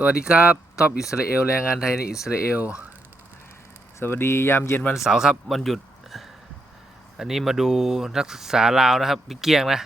สวัสดีครับท็อปอิสราเอลแรงงานไทยในอิสราเอล สวัสดียามเย็นวันเสาร์ครับวันหยุด อันนี้มาดูนักศึกษาลาวนะครับพี่เกียงนะ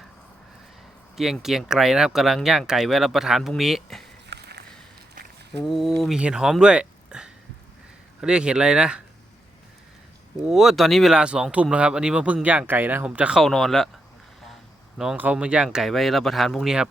เกียงเกียงไกรนะครับกำลังย่างไก่ไว้รับประทานพรุ่งนี้โอ้มีเห็ดหอมด้วยเขาเรียกเห็ดอะไรนะโอ้ตอนนี้เวลาสองทุ่มแล้วครับ อันนี้มาเพิ่งย่างไก่นะ ผมจะเข้านอนแล้ว น้องเขามาย่างไก่ไว้รับประทานพรุ่งนี้ครับ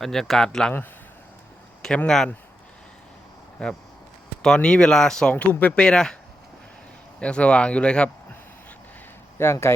บรรยากาศหลัง แคมป์งานครับตอนนี้เวลาสองทุ่มเป๊ะๆนะ ยังสว่างอยู่เลยครับ ย่างไก่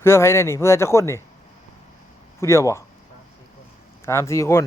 เพื่อใครเนี่ยนี่ เพื่อจะคนนี่ ผู้เดียวบ่สามสี่คน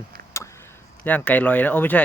ย่างไก่ลอยนะ โอ้ไม่ใช่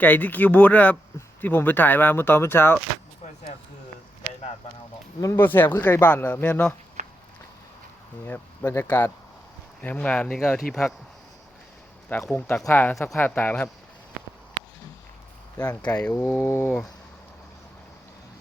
ไก่ที่กิวบูธนะครับ ที่ผมไปถ่ายมาเมื่อตอนเมื่อเช้าไม่ค่อยแซ่บคือไก่ลาดบ้านเฮาดอกมันบ่แสบคือไก่บ้านเหรอแม่นเนาะนี่ครับบรรยากาศแคมป์งานนี่ก็ที่พัก ตากพงตากผ้าซักผ้าตากนะครับย่างไก่โอ้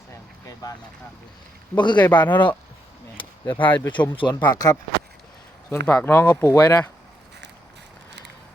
แซ่บไก่บ้านเนาะครับคือบ่คือไก่บ้านเขาเนาะแม่นเดี๋ยวพาไปชมสวนผักครับ สวนผักน้องเขาปลูกไว้นะ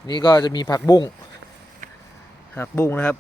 นี่ก็จะมีผักบุ้งผักบุ้งนะครับ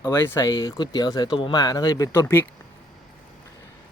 เอาไว้ใส่ก๋วยเตี๋ยวใส่ต้มมาม่านั่นก็จะเป็นต้นพริก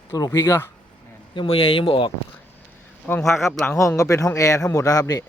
ต้นพริกเนาะแม่นยังบ่ใหญ่ยังบ่ออก ห้องพักครับหลังห้องก็เป็นห้องแอร์ทั้งหมดนะครับนี่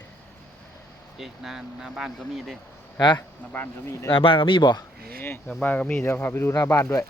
เอ๊ะหน้าหน้าบ้านก็มีเด้ฮะหน้าบ้านก็มีเด้หน้าบ้านก็มีบ่นี่หน้าบ้านก็มีเดี๋ยวพาไปดูหน้าบ้านด้วย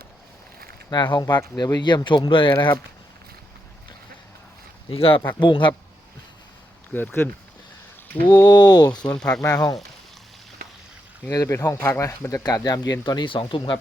หน้าห้องพักเดี๋ยวไปเยี่ยมชมด้วยเลยนะครับ นี่ก็ผักบุ้งครับ เกิดขึ้นโอ้สวนผักหน้าห้อง นี่ก็จะเป็นห้องพักนะบรรยากาศยามเย็นตอนนี้สองทุ่มครับ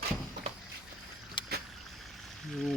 โอ้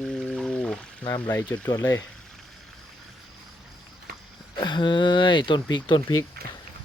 น้ำไหลจวดๆเลย เฮ้ย ต้นพริกต้นพริก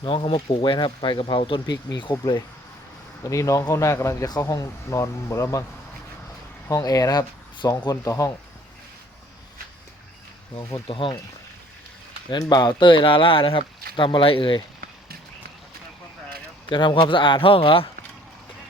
น้องเขามาปลูกไว้นะครับใบกะเพราต้นพริกมีครบเลยตอนนี้น้องเข้าหน้ากำลังจะเข้าห้องนอนหมดแล้วมั้งห้องแอร์นะครับสองคนต่อห้องสองคนต่อห้องนั้นบ่าวเต้ยลาล่านะครับทำอะไรเอ่ยจะทำความสะอาดห้องเหรอพ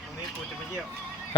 รุ่งนี้กูจะไปเยี่ยม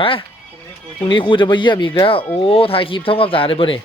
ฮะพรุ่งนี้กูพรุ่งนี้ครูจะมาเยี่ยมอีกแล้ว โอ้ถ่ายคลิปทำความสะอาดได้ป่ะนี่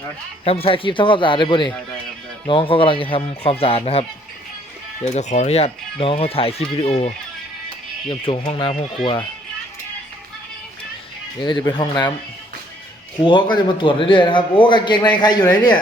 ได้ทำถ่ายคลิปทำความสะอาดได้ป่ะนี่ได้ได้ครับได้น้องเขากำลังจะทำความสะอาดนะครับ เดี๋ยวจะขออนุญาตน้องเขาถ่ายคลิปวิดีโอ เยี่ยมชมห้องน้ำห้องครัวนี่ก็จะเป็นห้องน้ำครูเขาก็จะมาตรวจเรื่อยๆนะครับ โอ้กางเกงในใครอยู่ไหนเนี่ย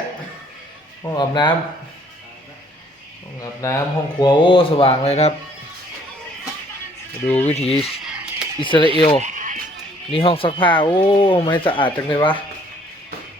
ห้องอาบน้ำห้องอาบน้ำห้องครัวโอ้สว่างเลยครับ ดูวิถีอิสราเอลนี่ห้องซักผ้าโอ้ไม่สะอาดจังเลยวะ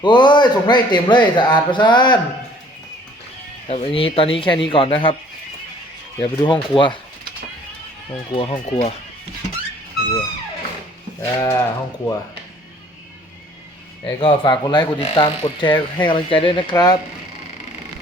โอ้ยส่งได้เต็มเลยสะอาดประชานครับอันนี้ตอนนี้แค่นี้ก่อนนะครับ เดี๋ยวไปดูห้องครัว ห้องครัว ห้องครัวห้องครัวอ่าห้องครัวแล้วก็ฝากกดไลค์ กดติดตาม กดแชร์ให้กำลังใจด้วยนะครับ